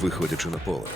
Виходячи на поле,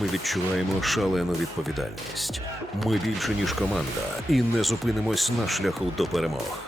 ми відчуваємо шалену відповідальність. Ми більше ніж команда і не зупинимось на шляху до перемог.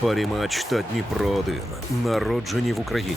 Парімач та Дніпро 1 народжені в Україні,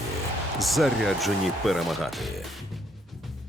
заряджені перемагати.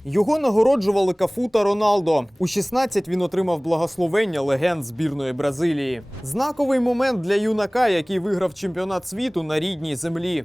Його нагороджували Кафу та Роналдо. У 16 він отримав благословення легенд збірної Бразилії. Знаковий момент для юнака, який виграв чемпіонат світу на рідній землі.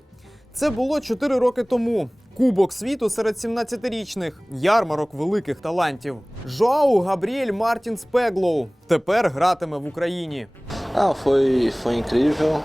Це було 4 роки тому. Кубок світу серед 17-річних, ярмарок великих талантів. Жоау Габріель Мартінс Пеглоу тепер гратиме в Україні. Ah, foi, foi incrível.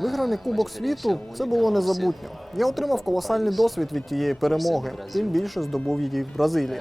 Виграний Кубок світу це було незабутньо. Я отримав колосальний досвід від тієї перемоги, тим більше здобув її в Бразилії.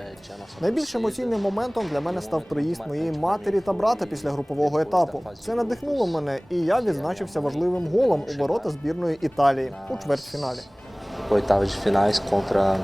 Найбільш емоційним моментом для мене став приїзд моєї матері та брата після групового етапу. Це надихнуло мене, і я відзначився важливим голом у ворота збірної Італії у чвертьфіналі. oitava de finais contra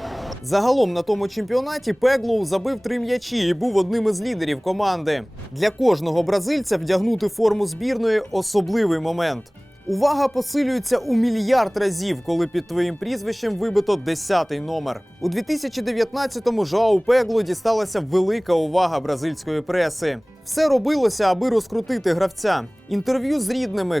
Загалом на тому чемпіонаті Пеглоу забив три м'ячі і був одним із лідерів команди. Для кожного бразильця вдягнути форму збірної особливий момент. Увага посилюється у мільярд разів, коли під твоїм прізвищем вибито 10-й номер. У 2019-му Жоау Пеглу дісталася велика увага бразильської преси. Все робилося, аби розкрутити гравця. Інтерв'ю з рідними,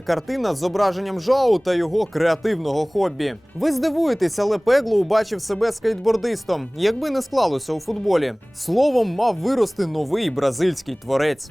картина з зображенням Жоау та його креативного хобі. Ви здивуєтесь, але Пеглоу бачив себе скейтбордистом, якби не склалося у футболі. Словом, мав вирости новий бразильський творець.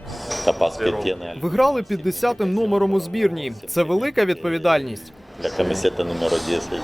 Ви грали під 10-м номером у збірній. Це велика відповідальність. a camiseta número 10.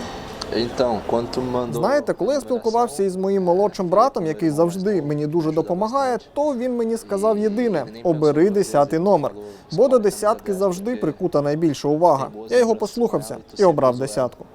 Знаєте, коли я спілкувався із моїм молодшим братом, який завжди мені дуже допомагає, то він мені сказав єдине: обери десятий номер. Бо до десятки завжди прикута найбільша увага. Я його послухався і обрав десятку.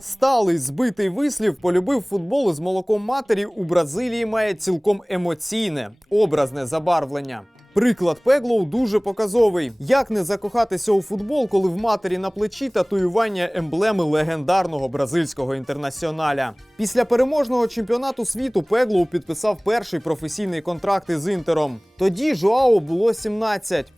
Сталий збитий вислів полюбив футбол з молоком матері у Бразилії має цілком емоційне, образне забарвлення. Приклад Пеглоу дуже показовий. Як не закохатися у футбол, коли в матері на плечі татуювання емблеми легендарного бразильського інтернаціоналя. Після переможного чемпіонату світу Пеглоу підписав перший професійний контракт із інтером. Тоді Жоао було 17.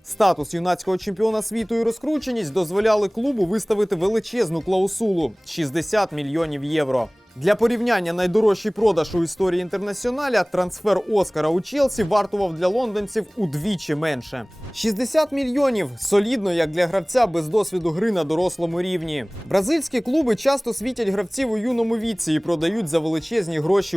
Статус юнацького чемпіона світу і розкрученість дозволяли клубу виставити величезну клаусулу 60 мільйонів євро. Для порівняння найдорожчий продаж у історії інтернаціоналя трансфер Оскара у Челсі вартував для лондонців удвічі менше. 60 мільйонів солідно як для гравця без досвіду гри на дорослому рівні. Бразильські клуби часто світять гравців у юному віці і продають за величезні гроші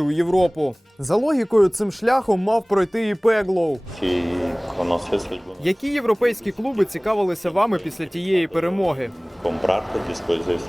у Європу. За логікою, цим шляхом мав пройти і Пеглоу. Які європейські клуби цікавилися вами після тієї перемоги?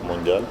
mundial?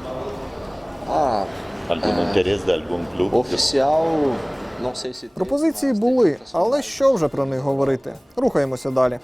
Ah, Algum interesse de algum clube? oficial. Não sei se. Пропозиції були, але що вже про них говорити? Рухаємося далі.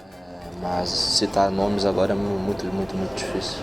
Mas citar nomes agora é muito, muito, muito difícil.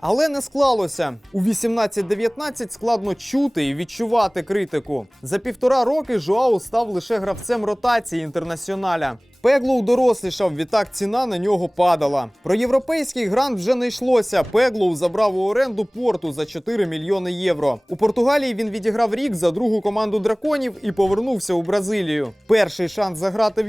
Але не склалося. У 18-19 складно чути і відчувати критику. За півтора роки Жуау став лише гравцем ротації інтернаціоналя. Пеглоу дорослішав, відтак ціна на нього падала. Про європейський грант вже не йшлося. Пеглоу забрав у оренду порту за 4 мільйони євро. У Португалії він відіграв рік за другу команду драконів і повернувся у Бразилію. Перший шанс заграти в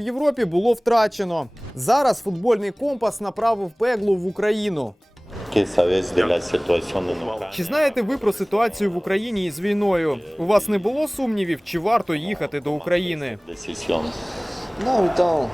Європі було втрачено. Зараз футбольний компас направив Пеглоу в Україну. Чи знаєте ви про ситуацію в Україні із війною? У вас не було сумнівів, чи варто їхати до України? Não, então.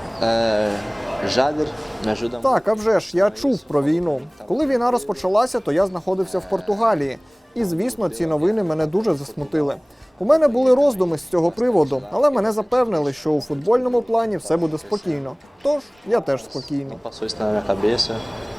Muito. Так, а вже ж я чув про війну. Коли війна розпочалася, то я знаходився в Португалії. І звісно, ці новини мене дуже засмутили. У мене були роздуми з цього приводу, але мене запевнили, що у футбольному плані все буде спокійно. Тож я теж isso na minha cabeça.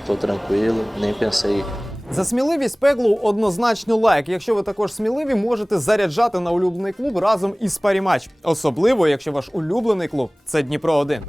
Tô tranquilo, nem pensei. За сміливість Пеглоу однозначно лайк. Якщо ви також сміливі, можете заряджати на улюблений клуб разом із Парімач. Особливо, якщо ваш улюблений клуб це Дніпро 1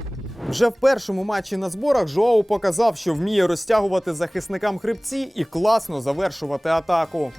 Вже в першому матчі на зборах Жоау показав, що вміє розтягувати захисникам хребці і класно завершувати атаку.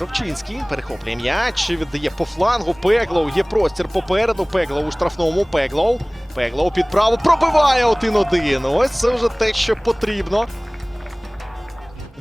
Рубчинський перехоплює м'яч, віддає по флангу. Пеглоу є простір попереду. Пеглоу у штрафному. Пеглоу. Пеглоу під право пробиває 1-1. Ось це вже те, що потрібно.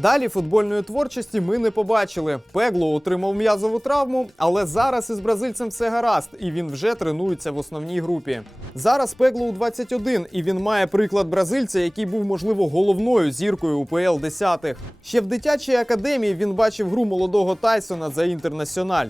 Далі футбольної творчості ми не побачили. Пегло отримав м'язову травму, але зараз із бразильцем все гаразд, і він вже тренується в основній групі. Зараз Пеглоу 21, і він має приклад бразильця, який був, можливо, головною зіркою УПЛ десятих. Ще в дитячій академії він бачив гру молодого Тайсона за інтернаціональ.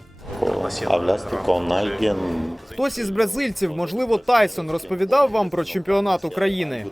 Хтось із бразильців, можливо, Тайсон, розповідав вам про чемпіонат України.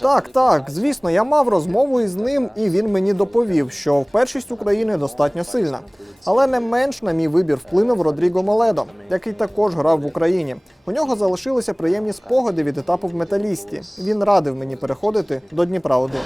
Так, так, звісно, я мав розмову із ним, і він мені доповів, що першість України достатньо сильна. Але не менш на мій вибір вплинув Родріго Моледо, який також грав в Україні. У нього залишилися приємні спогади від етапу в металісті. Він радив мені переходити до Дніпра 1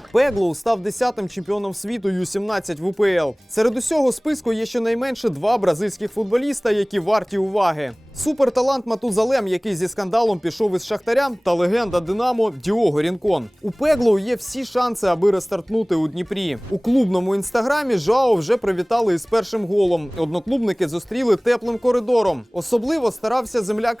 Пеглоу став 10-тим чемпіоном світу Ю-17 в УПЛ. Серед усього списку є щонайменше два бразильських футболіста, які варті уваги. Суперталант Матузалем, який зі скандалом пішов із Шахтаря, та легенда Динамо Діого Рінкон. У Пеглоу є всі шанси, аби рестартнути у Дніпрі. У клубному інстаграмі Жао вже привітали із першим голом. Одноклубники зустріли теплим коридором. Особливо старався земляк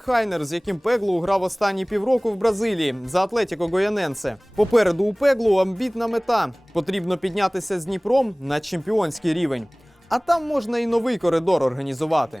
Хайнер, з яким Пеглоу грав останні півроку в Бразилії за Атлетіко Гояненсе. Попереду у Пеглоу амбітна мета. Потрібно піднятися з Дніпром на чемпіонський рівень. А там можна і новий коридор організувати.